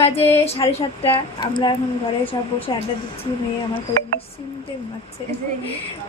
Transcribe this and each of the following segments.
বাজে সাড়ে সাতটা। আমরা এখন ঘরে সব বসে আড্ডা দিচ্ছি। মেয়ে আমার করে নিশ্চিন্তে ঘুমাচ্ছে।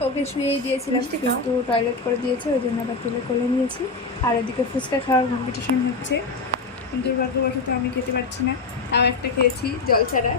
ওকে শুয়েই দিয়েছিলাম। কিন্তু টয়লেট করে দিয়েছে ওই জন্য আবার তুলে কোলে নিয়েছি। আর ওদিকে ফুচকা খাওয়ার কম্পিটিশন হচ্ছে। দুর্ভাগ্যবশত আমি খেতে পারছি না। তাও একটা খেয়েছি জল ছাড়া।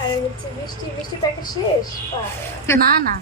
আর হচ্ছে বৃষ্টি বৃষ্টি প্যাকেট শেষ? না না।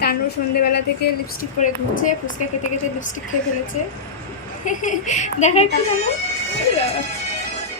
তানু সন্ধেবেলা থেকে লিপস্টিক পরে ঘুরছে। ফুচকা খেতে খেতে লিপস্টিক খেয়ে ফেলেছে।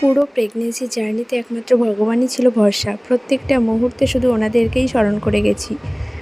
পুরো প্রেগনেন্সি জার্নিতে একমাত্র ভগবানই ছিল ভরসা। প্রত্যেকটা মুহূর্তে শুধু ওনাদেরকেই স্মরণ করে গেছি।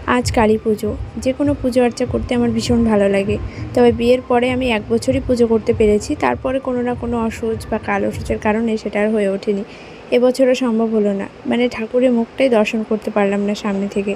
আজ কালী পুজো। যে কোনো পুজো আর্চা করতে আমার ভীষণ ভালো লাগে। তবে বিয়ের পরে আমি এক বছরই পুজো করতে পেরেছি। তারপরে কোনো না কোনো অসুচ বা কাল অসুচের কারণে সেটা আর হয়ে ওঠেনি। এবছরও সম্ভব হলো না। মানে ঠাকুরের মুখটাই দর্শন করতে পারলাম না সামনে থেকে।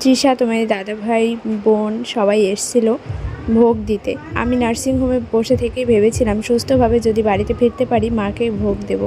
তৃষা তোমার দাদা ভাই বোন সবাই এসছিল। ভোগ দিতে। আমি নার্সিংহোমে বসে থেকেই ভেবেছিলাম, সুস্থভাবে যদি বাড়িতে ফিরতে পারি, মাকে ভোগ দেব।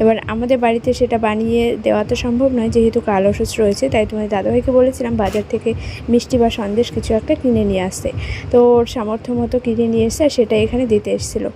এবার আমাদের বাড়িতে সেটা বানিয়ে দেওয়া তো সম্ভব নয়, যেহেতু কাল অসুস্থ রয়েছে, তাই তোমার দাদাভাইকে বলেছিলাম বাজার থেকে মিষ্টি বা সন্দেশ কিছু একটা কিনে নিয়ে আসতে। তো ওর সামর্থ্য মতো কিনে নিয়ে এসে সেটা এখানে দিতে এসেছিল।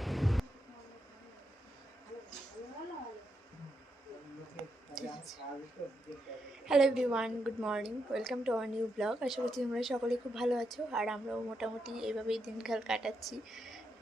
Hello everyone good morning welcome to our new blog আশা করছি তোমরা সকলে খুব ভালো আছো, আর আমরাও মোটামুটি এইভাবেই দিনকাল কাটাচ্ছি।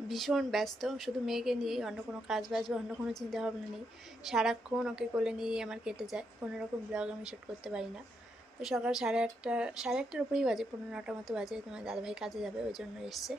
ভীষণ ব্যস্ত, শুধু মেয়েকে নিয়েই, অন্য কোনো কাজ বাজ বা অন্য কোনো চিন্তা ভাবনা নেই। সারাক্ষণ ওকে কোলে নিয়েই আমার কেটে যায়, কোনো রকম ব্লগ আমি শ্যুট করতে পারি না। তো সকাল সাড়ে আটটা, সাড়ে আটটার উপরেই বাজে, পনেরো নটার মতো বাজে, তোমার দাদাভাই কাজে যাবে, ওই জন্য এসছে।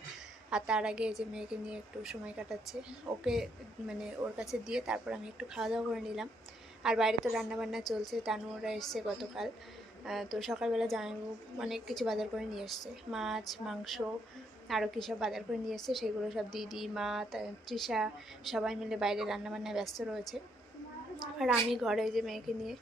আর তার আগে যে মেয়েকে নিয়ে একটু সময় কাটাচ্ছে, ওকে মানে ওর কাছে দিয়ে তারপর আমি একটু খাওয়া দাওয়া করে নিলাম। আর বাইরে তো রান্নাবান্না চলছে তানুরা এসছে গতকাল। তো সকালবেলা জামাইবাবু অনেক কিছু বাজার করে নিয়ে এসছে। মাছ মাংস আরও কী সব বাজার করে নিয়ে এসছে সেগুলো সব দিদি মা তৃষা সবাই মিলে বাইরে রান্নাবান্নায় ব্যস্ত রয়েছে। আর আমি ঘরে যে মেয়েকে নিয়ে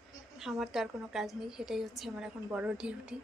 আমার তো আর কোনো কাজ নেই সেটাই হচ্ছে আমার এখন বড় ডিউটি।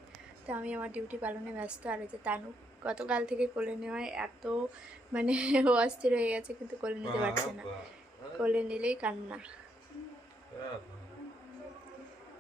তো আমি আমার ডিউটি পালনে ব্যস্ত আর এই যে তানু গতকাল থেকে কোলে নেওয়ায় এত মানে অস্থির হয়ে গেছে কিন্তু কোলে নিতে পারছে না। কোলে নিলেই কান্না।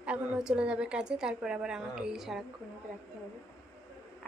এখন ও চলে যাবে কাজে, তারপর আবার আমাকে এই সারাক্ষণ রাখতে হবে।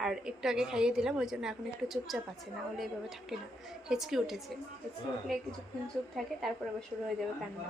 আর একটু আগে খাইয়ে দিলাম, ওই জন্য এখন একটু চুপচাপ আছে, না হলে এভাবে থাকে না। হেঁচকি উঠেছে, হেঁচকি উঠলে কিছুক্ষণ চুপ থাকে, তারপর আবার শুরু হয়ে যাবে কান্না।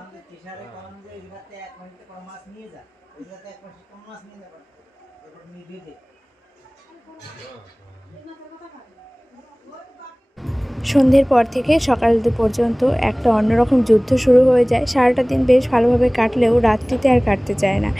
নিয়ে যা মাছ নিয়ে সন্ধ্যের পর থেকে সকাল পর্যন্ত একটা অন্যরকম যুদ্ধ শুরু হয়ে যায়। সারাটা দিন বেশ ভালোভাবে কাটলেও রাত্রিতে আর কাটতে চায় না।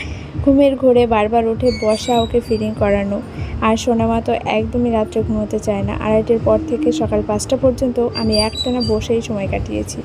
ঘুমের ঘোরে বারবার উঠে বসা ওকে ফিলিং করানো। আর সোনামা তো একদমই রাত্রে ঘুমোতে চায় না। আড়াইটের পর থেকে সকাল পাঁচটা পর্যন্ত আমি একটানা বসেই সময় কাটিয়েছি।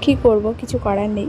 কি করব? কিছু করার নেই।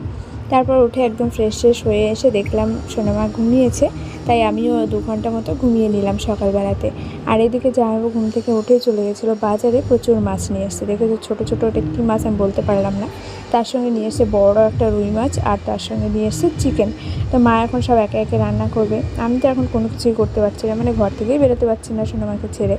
তারপর উঠে একদম ফ্রেশ ফ্রেশ হয়ে এসে দেখলাম সোনামা ঘুমিয়েছে, তাই আমিও দু ঘণ্টা মতো ঘুমিয়ে নিলাম সকালবেলাতে। আর এদিকে জামাইবাবু ঘুম থেকে উঠেই চলে গেছিল বাজারে প্রচুর মাছ নিয়ে এসছে। দেখেছ ছোটো ছোটো ওটা কী মাছ আমি বলতে পারলাম না। তার সঙ্গে নিয়ে এসে বড় একটা রুই মাছ আর তার সঙ্গে নিয়ে এসছে চিকেন তো মা এখন সব একে একে রান্না করবে। আমি তো এখন কোনো কিছুই করতে পারছি না মানে ঘর থেকেই বেরোতে পারছি না সোনামাকে ছেড়ে।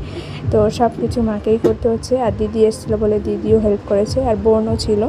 তো সব কিছু মাকেই করতে হচ্ছে। আর দিদি এসেছিল বলে দিদিও হেল্প করেছে। আর বোনও ছিল।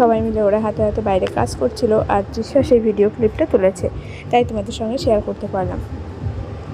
সবাই মিলে ওরা হাতে হাতে বাইরে কাজ করছিল আর তৃষা সেই ভিডিও ক্লিপটা তুলেছে। তাই তোমাদের সঙ্গে শেয়ার করতে পারলাম।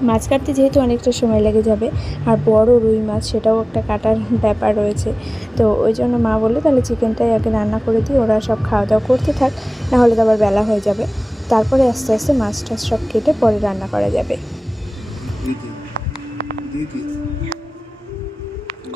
মাছ কাটতে যেহেতু অনেকটা সময় লেগে যাবে, আর বড় রুই মাছ সেটাও একটা কাটার ব্যাপার রয়েছে। তো ওই জন্য মা বলল, তাহলে চিকেনটাই আগে রান্না করে দিই, ওরা সব খাওয়া দাওয়া করতে থাক, নাহলে তো আবার বেলা হয়ে যাবে। তারপরে আস্তে আস্তে মাছ টাছ সব কেটে পরে রান্না করা যাবে।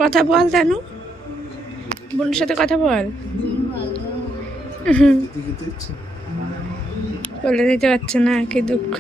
কথা বল তানু বোনের সাথে কথা বল। বলে দিতে পারছে না কি দুঃখ।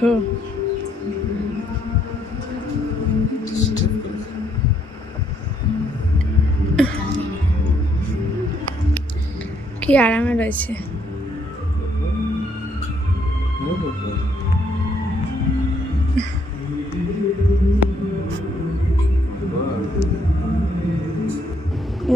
কি আরামে রয়েছে।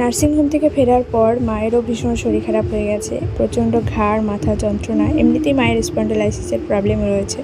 নার্সিংহোম থেকে ফেরার পর মায়েরও ভীষণ শরীর খারাপ হয়ে গেছে। প্রচণ্ড ঘাড়, মাথা যন্ত্রণা, এমনিতেই মায়ের স্পন্ডেলাইসিসের প্রবলেম রয়েছে।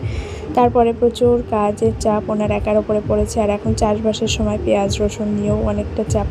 তারপরে প্রচুর কাজের চাপ, ওনার একার ওপরে পড়েছে, আর এখন চাষবাসের সময় পেঁয়াজ, রসুন নিয়েও অনেকটা চাপ।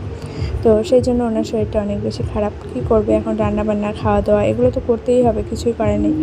তো সেই জন্য ওনার শরীরটা অনেক বেশি খারাপ। কী করবে? এখন রান্নাবান্না খাওয়া দাওয়া এগুলো তো করতেই হবে, কিছুই করে নেই।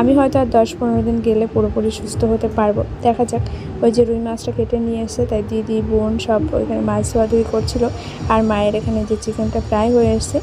আমি হয়তো আর দশ পনেরো দিন গেলে পুরোপুরি সুস্থ হতে পারব। দেখা যাক। ওই যে রুই মাছটা কেটে নিয়ে এসে তাই দিদি, বোন সব ওইখানে মাছ ধোয়াধুয়ি করছিল। আর মায়ের এখানে যে চিকেনটা প্রায় হয়ে এসছে,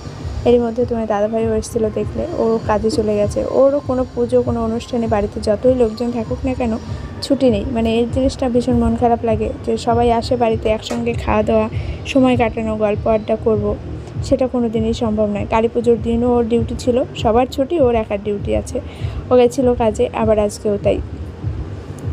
এরই মধ্যে তোমার দাদাভাইও এসেছিল দেখলে। ও কাজে চলে গেছে। ওরও কোনো পুজো, কোনো অনুষ্ঠানে বাড়িতে যতই লোকজন থাকুক না কেন ছুটি নেই। মানে এই জিনিসটা ভীষণ মন খারাপ লাগে যে সবাই আসে বাড়িতে একসঙ্গে খাওয়া দাওয়া সময় কাটানো, গল্প আড্ডা করব। সেটা কোনো দিনই সম্ভব নয়। কালী পুজোর দিনও ওর ডিউটি ছিল। সবার ছুটি, ওর একার ডিউটি আছে। ও গেছিল কাজে, আবার আজকেও তাই।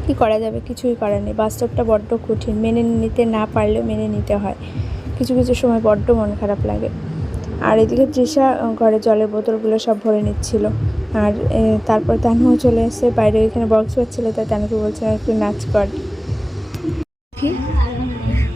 কী করা যাবে? কিছুই করার নেই। বাস্তবটা বড্ড কঠিন। মেনে নিতে না পারলেও মেনে নিতে হয়। কিছু কিছু সময় বড্ড মন খারাপ লাগে। আর এদিকে তৃষা, ঘরে জলের বোতলগুলো সব ভরে নিচ্ছিল। আর তারপর তানুও চলে এসে বাইরে ওইখানে বক্স পাচ্ছিল তাই তানুকে বলছে একটু নাচ কর।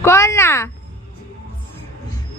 কর না।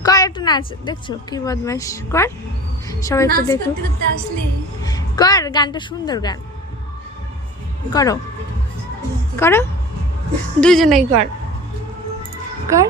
কর একটু নাচ। দেখছ কি বদমাস কর। সবাই একটু দেখো। কর গানটা সুন্দর গান। করো। করো। দুজনেই কর। কর।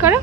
করো।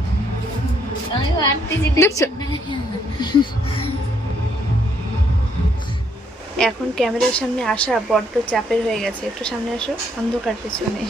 এখন ক্যামেরার সামনে আসা বড্ড চাপের হয়ে গেছে। একটু সামনে আসো, অন্ধকার পেছনে।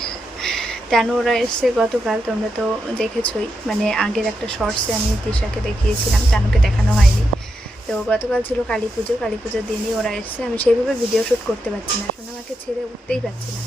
কেন ওরা এসছে গতকাল তোমরা তো দেখেছই। মানে আগের একটা শর্টসে আমি দিশাকে দেখিয়েছিলাম, তানুকে দেখানো হয়নি। তো গতকাল ছিল কালী পুজো, কালী পুজোর দিনই ওরা এসছে। আমি সেইভাবে ভিডিও শ্যুট করতে পারছি না। সোনামাকে ছেড়ে উঠতেই পারছি না।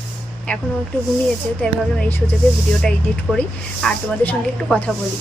এখনও একটু ঘুমিয়েছে তাই ভাবলাম এই সুযোগে ভিডিওটা এডিট করি আর তোমাদের সঙ্গে একটু কথা বলি।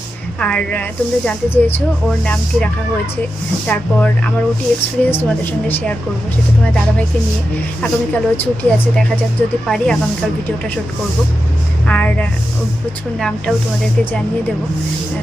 আর তোমরা জানতে চেয়েছো ওর নাম কি রাখা হয়েছে, তারপর আমার ওটি এক্সপিরিয়েন্স তোমাদের সঙ্গে শেয়ার করব, সেটা তোমার দাদাভাইকে নিয়ে। আগামীকাল ওর ছুটি আছে, দেখা যাক যদি পারি আগামীকাল ভিডিওটা শ্যুট করব। আর পুচকুর নামটাও তোমাদেরকে জানিয়ে দেবো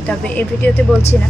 তবে এই ভিডিওতে বলছি না।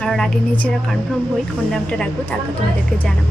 কারণ আগে নিজেরা কনফার্ম হই কোন নামটা রাখব, তারপর তোমাদেরকে জানাব।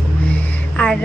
আর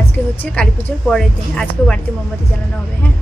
আজকে হচ্ছে কালী পুজোর পরের দিন। আজকেও বাড়িতে মোমবাতি জ্বালানো হবে হ্যাঁ?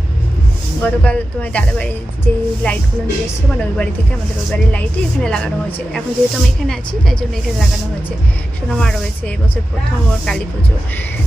গতকাল তোমার দাদা বাড়ি যে লাইটগুলো নিয়ে এসেছিল মানে ওই বাড়ি থেকে আমাদের ওই বাড়ির লাইটই এখানে লাগানো হয়েছে। এখন যেহেতু আমি এখানে আছি, তাই জন্য এখানে লাগানো হয়েছে। সোনামা রয়েছে এবছর প্রথম ওর কালী পুজো।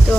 তো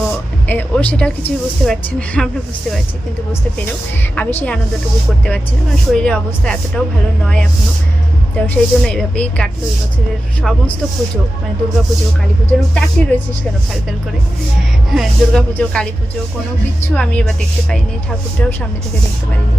ও সেটাও কিছুই বুঝতে পারছে না, আমরা বুঝতে পারছি, কিন্তু বুঝতে পেরেও। আমি সেই আনন্দটুকু করতে পারছি না, কারণ শরীরের অবস্থা এতটাও ভালো নয় এখনও তো সেই জন্য এইভাবেই কাটতো এই বছরের সমস্ত পুজো মানে দুর্গা পুজো, কালী পুজো তাকিয়ে রয়েছিস কেন ফাল ফাল করে? হ্যাঁ দুর্গা পুজো, কালী পুজো, কোনো কিছু আমি এবার দেখতে পাইনি, ঠাকুরটাও সামনে থেকে দেখতে পারিনি।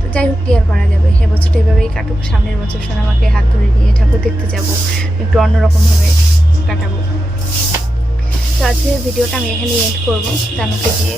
তো যাই হোক, কি আর করা যাবে? এ বছরটা এভাবেই কাটুক, সামনের বছর সোনামাকে হাত ধরে নিয়ে ঠাকুর দেখতে যাব, একটু অন্যরকমভাবে কাটাবো। তো আজকের ভিডিওটা আমি এখানে এন্ড করব তানুকে দিয়ে।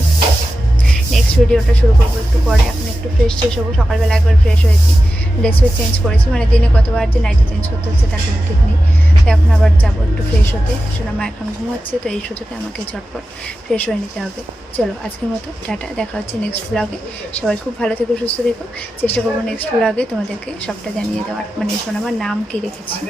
নেক্সট ভিডিওটা শুরু করব একটু পরে, এখন একটু ফ্রেশ ট্রেশ হব, সকালবেলা একবার ফ্রেশ হয়েছি। ড্রেস ফ্রেস চেঞ্জ করেছি। মানে দিনে কতবার যে নাইটি চেঞ্জ করতে হচ্ছে তার কোনো ঠিক নেই। তো এখন আবার যাব একটু ফ্রেশ হতে। সোনামা এখন ঘুমাচ্ছে, তো এই সুযোগে আমাকে ঝটপট ফ্রেশ হয়ে নিতে হবে। চলো, আজকের মতো টাটা। দেখা হচ্ছে নেক্সট ব্লগে সবাই খুব ভালো থেকো, সুস্থ থেকো। চেষ্টা করব নেক্সট ব্লগে তোমাদেরকে সবটা জানিয়ে দেওয়ার। মানে সোনামার নাম কি রেখেছি।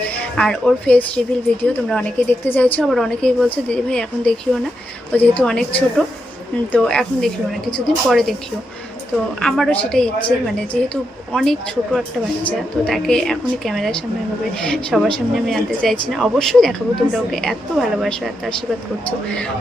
আর ওর ফেস রিভিল ভিডিও তোমরা অনেকেই দেখতে চাইছো, আবার অনেকেই বলছো, দিদি ভাই, এখন দেখিও না। ও যেহেতু অনেক ছোট তো এখন দেখিও না। কিছুদিন পরে দেখিও। তো আমারও সেটাই ইচ্ছে মানে যেহেতু অনেক ছোট একটা বাচ্চা, তো তাকে এখনই ক্যামেরার সামনে এভাবে সবার সামনে আমি আনতে চাইছি না। অবশ্যই দেখাবো তোমরা ওকে এত ভালোবাসো, এত আশীর্বাদ করছ।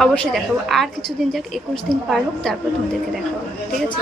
অবশ্যই দেখাবো। আর কিছুদিন যাক, একুশ দিন পার হোক, তারপর তোমাদেরকে দেখাবো। ঠিক আছে?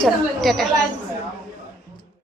চলো, টাটা।